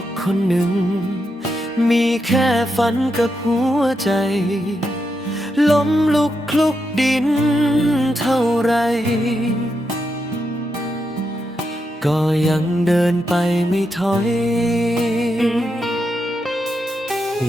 กคนหนึ่ง มีแค่ฝันกับหัวใจ ล้มลุกคลุกดินเท่าไร ก็ยังเดินไปไม่ถอย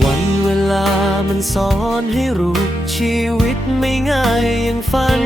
วันเวลามันสอนให้รู้ชีวิตไม่ง่ายอย่างฝัน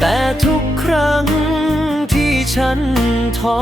แต่ทุกครั้งที่ฉันท้อ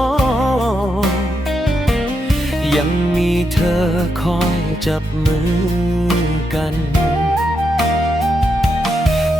ยังมีเธอคอยจับมือกัน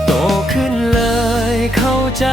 โตขึ้นเลยเข้าใจ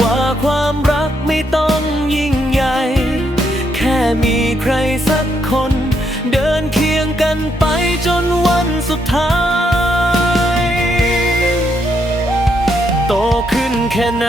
ว่าความรักไม่ต้องยิ่งใหญ่ แค่มีใครสักคน เดินเคียงกันไปจนวันสุดท้าย โตขึ้นแค่ไหน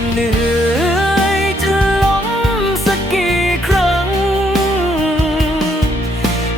จะเหนื่อยจะล้มสักกี่ครั้ง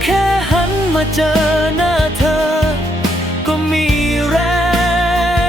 แค่หันมาเจอหน้าเธอ ก็มีแร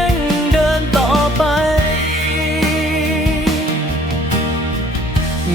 งเดินต่อไป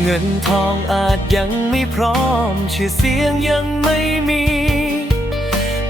เงินทองอาจยังไม่พร้อม ชื่อเสียงยังไม่มี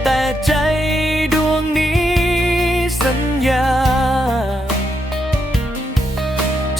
แต่ใจ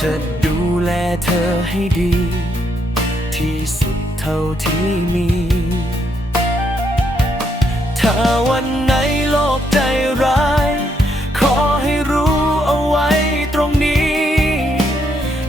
จะดูแลเธอให้ดี ที่สุดเท่าที่มี ถ้าวันไหนโลกใจร้าย ขอให้รู้เอาไว้ตรงนี้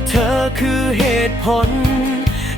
เธอคือเหตุผล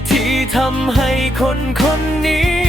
ที่ทำให้คนคนนี้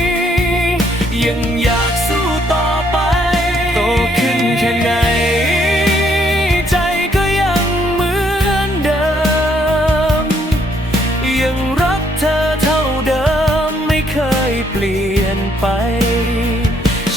ลี่ยนไป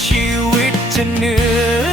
ชีวิตจะเหนื่อย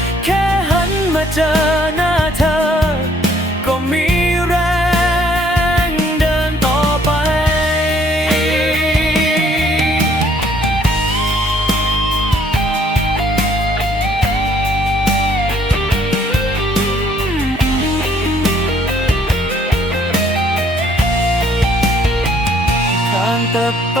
เติบโต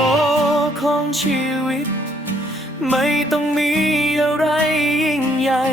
ของชีวิต ไม่ต้องมีอะไรยิ่งใหญ่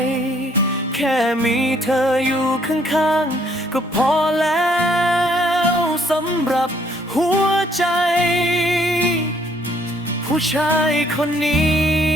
แค่มีเธออยู่ข้างๆ ก็พอแล้วสำหรับหัวใจ ผู้ชายคนนี้